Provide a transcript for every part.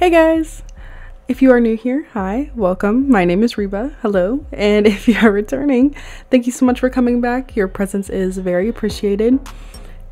Hey guys! If you are new here, hi, welcome. My name is Reba. Hello. And if you are returning, thank you so much for coming back. Your presence is very appreciated.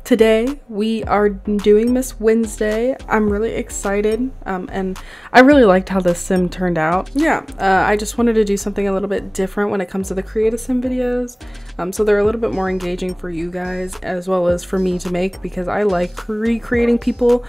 Today we are doing Miss Wednesday. I'm really excited um, and I really liked how this sim turned out. Yeah, uh, I just wanted to do something a little bit different when it comes to the Create a Sim videos. Um, so they're a little bit more engaging for you guys as well as for me to make because I like recreating people.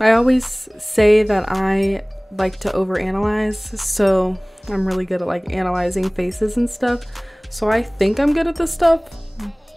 I always say that I like to overanalyze, so I'm really good at like analyzing faces and stuff. So I think I'm good at this stuff,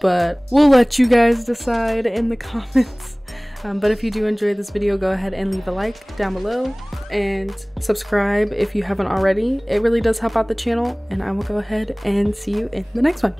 but we'll let you guys decide in the comments. Um, but if you do enjoy this video, go ahead and leave a like down below and subscribe if you haven't already. It really does help out the channel and I will go ahead and see you in the next one.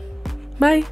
Bye!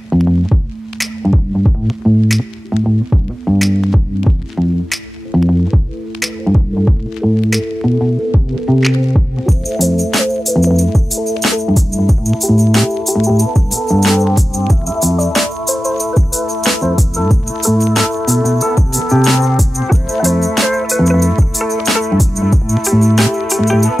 I